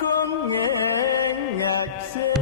con nghe nhạc xưa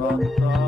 Oh.